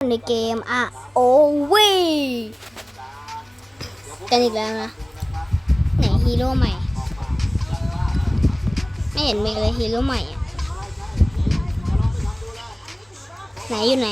ในเกมอะโอวีกันอีกแล้วนะ ไหนฮีโร่ใหม่ ไม่เห็นมีเลยฮีโร่ใหม่ ไหนอยู่ไหน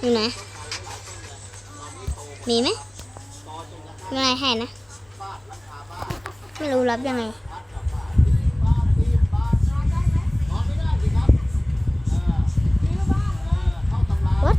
อยู่ไหน มีไหมมีอะไรให้นะ ไม่รู้รับยังไง What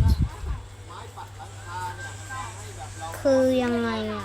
คือยังไงอะ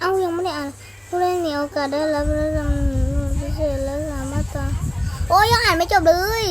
เอายังไม่ได้อ่านผู้เล่นมีโอกาสได้รับรางวัลพิเศษและสามารถตาโอ้ยยังอ่านไม่จบเลย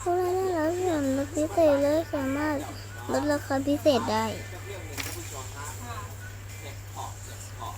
ผู้เล่นได้รับส่วนลดพิเศษและสามารถลดราคาพิเศษได้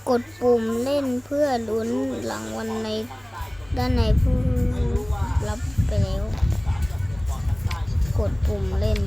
ก ดปุ่มเล่นเพื่อลุ้นรางวัลในด้านในผู้รับไปแล้ว กดปุ่มเล่น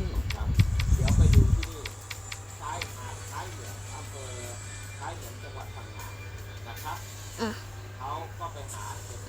อะ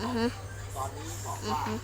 อะฮะอะฮะ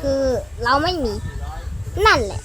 คือเราไม่มีนั่นแหละ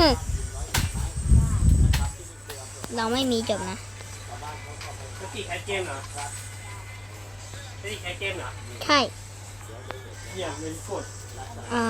ฮึ เราไม่มีจบนะสติแคสเกมเหรอสติแคสเกมเหรอ ใช่เยี่ยมเลยกดอ่า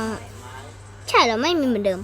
ใช่เราไม่มีเหมือนเดิม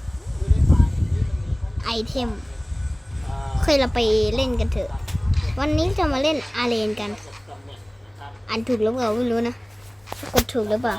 ไอเทม เคยเราไปเล่นกันเถอะ วันนี้จะมาเล่นอาเรนกันอ่านถูกหรือเปล่าไม่รู้นะ กดถูกหรือเปล่า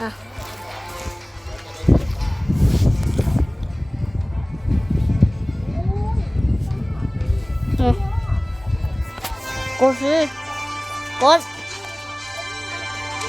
อะ กดสิกด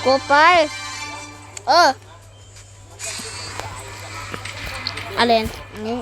กดไป เอออะไรนนี้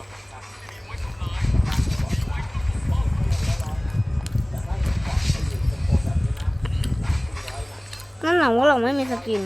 นั่นหลังว่าเราไม่มีสกิน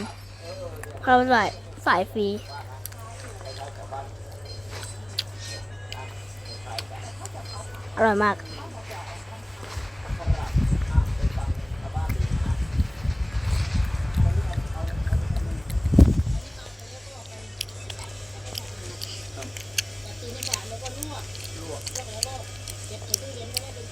เราใส่สายฟรีอร่อยมาก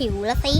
หิวแล้วสิ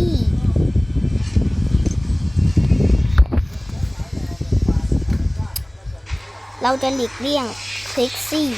เราจะหลีกเลี่ยงคลิกซี่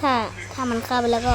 ถ้าถ้ามันเข้าไปแล้วก็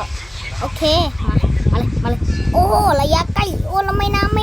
โอเค มา มาเลย มาเลย โอ้ ระยะใกล้ โอ้แล้วไม่น้ำไม่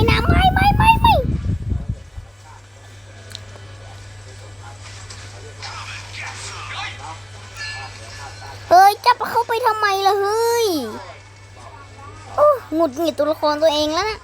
น้ำไม่ ดหงิดตัวละครตัวเองแล้วนะ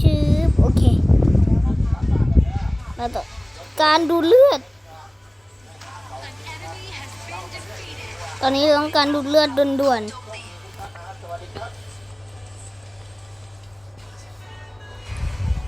ชืบโอเคแล้วต่อการดูเลือด ตอนนี้เราต้องการดูเลือดด่วนๆ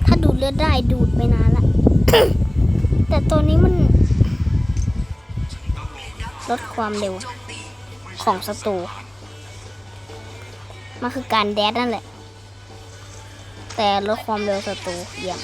ถ้าดูเลือดได้ดูดไปนานละ แต่ตัวนี้มันลดความเร็วของศัตรู มันคือการแดดนั่นแหละ แต่ลดความเร็วศัตรูเยี่ยม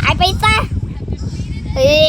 ตายไปซะเฮ้ย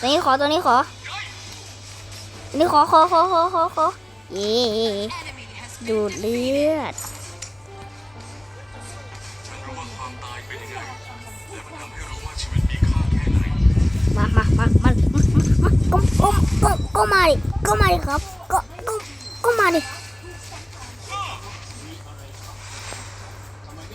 ตัวนี้ขอตัวนี้ขอตัวนี้ขอขอขอขอขอขอเย่ดูดเลือดมามามามามามาก็ก็ก็ก็มาดิก็มาดิครับ ก็ก็ก็มาดิ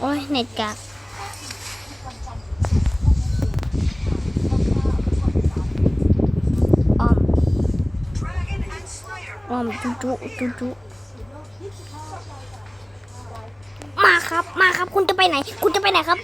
โอ้ยเน็ตกากอ้อมอ้อมจุจุจุ ครับ มาครับ คุณจะไปไหน คุณจะไปไหนครับ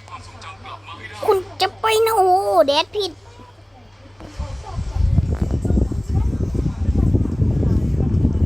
คุณจะไปนะโอ้แดดผิด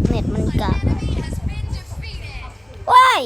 เน็ตมันกลับว้าย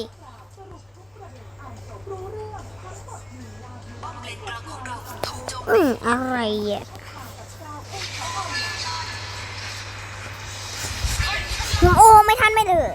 อืมอะไรอะโอ้ไม่ทันไม่เถอะ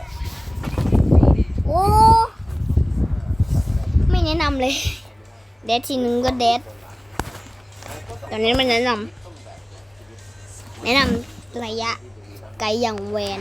โอ้ ไม่ แนะนำเลย เดททีนึงก็เดทตอนนี้มันแนะนำแนะนำระยะไกลอย่างแวน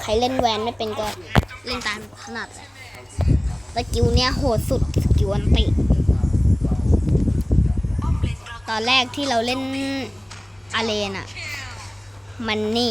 ใครเล่นแวนไม่เป็นก็เล่นตามถนัดแหละสกิลเนี้ยโหดสุดสกิลอันติ ตอนแรกที่เราเล่นอาเลนอะมันนี่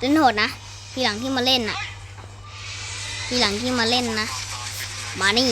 เล่นโหดนะ ทีหลังที่มาเล่นอะทีหลังที่มาเล่นนะ มานี่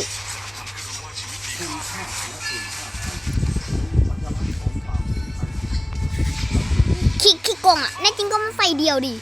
คิกคิกกงอะแน่จริงก็มันใส่เดียวดิ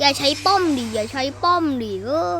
อย่าใช้ป้อมดิ อย่าใช้ป้อมดิเออ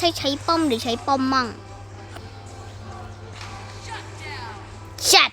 ถ้าใช้ป้อมดิใช้ป้อมมั่งชัด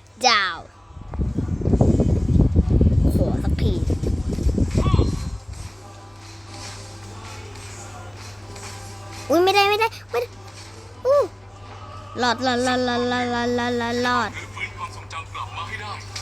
ลอดหลอดหลอดหลอดหลอดหลอดหลอดหลอดหลอด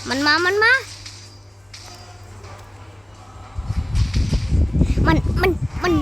มันมา มันมา มัน มัน มัน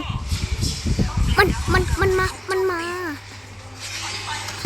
มัน มัน มันมา มันมา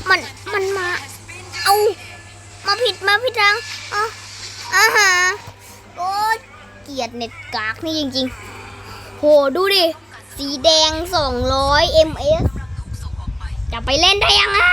มัน มันมา เอา มาผิด มาผิดทางอ๋ออาฮะโอ้ยเกียดเน็ตกากนี่จริงๆ โห ดูดิ สีแดง 200 ms จะไปเล่นได้ยังไง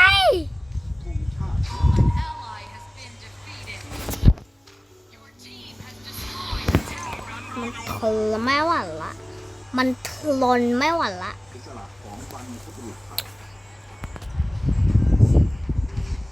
มันทนไม่ไหวละ มันทนไม่ไหวละ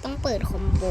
ต้องเปิดคอมโบ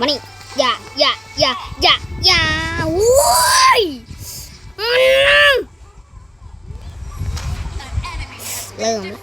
มานี่อย่าอย่าอย่าอย่าอย่าว้ยอืม เริ่มแล้ว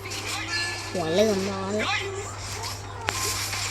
หัวเริ่มร้อน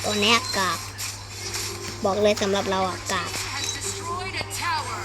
ตัวนี้อากาบอกเลยสำหรับเราอากาศ destroyed a tower.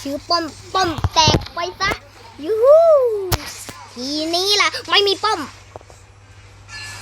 ชื่อป้อมป้อมแตกไปซะยูฮูทีนี้ล่ะ ไม่มีป้อม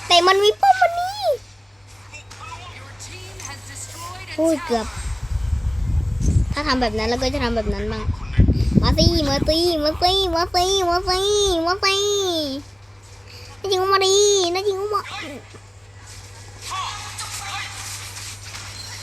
แต่มันมีป้อมมันนี่ โอ้ยเกือบ ถ้าทำแบบนั้นเราก็จะทำแบบนั้นบ้าง มาสิมาสิมาสิมาสิมาสิมาสิน่าจริงก็มาดีน่าจริงก็มา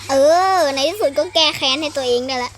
เออ ในที่สุดก็แก้แค้นให้ตัวเองได้ล้ว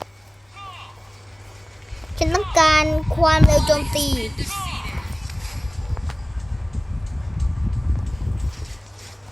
ฉันต้องการความเร็วโจมตี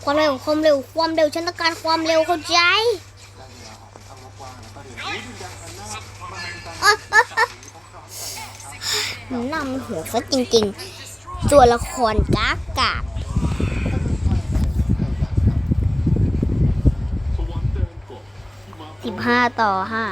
ความเร็วความเร็วความเร็วฉันต้องการความเร็วเข้าใจ มันหัวฟดจริงๆ ตัวละครกากาบสิบห้าต่อห้า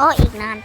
อ๋ออีกนาน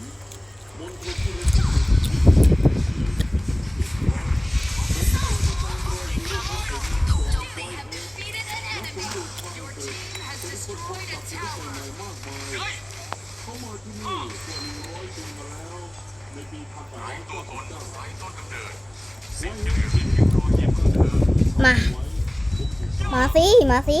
มาสิ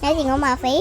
แน่จริงก็มาสิ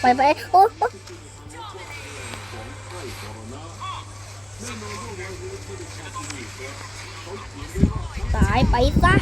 ไปไปโอ้โอ้ของไข้กรณะแน่นอนว่าไวรัสไม่ได้เข้าตายไปซะ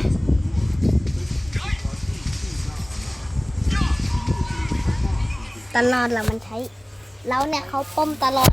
ตลอดแหละมันใช้ เราเนี่ยเขาป้มตลอด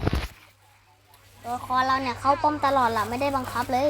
ตัวคอเราเนี่ยเขาป้มตลอดแหละไม่ได้บังคับเลย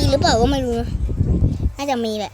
มีหรือเปล่าก็ไม่รู้น่าจะมีแหละ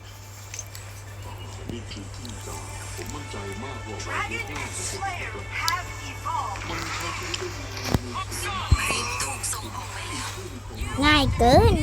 ง่ายเกิน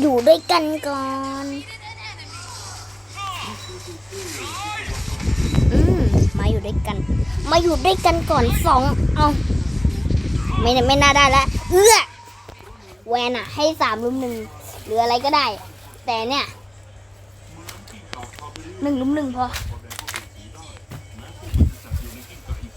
อยู่ด้วยกันก่อน อืม มา อยู่ด้วยกัน มาอยู่ด้วยกันก่อนสองเอาไม่ไม่น่าได้ละเอื้อแวนอะให้สามลุมหนึ่งหรืออะไรก็ได้ แต่เนี่ยหนึ่งลุมหนึ่งพอ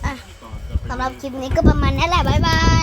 อสำหรับคลิปนี้ก็ประมาณนี้แหละ บ๊ายบาย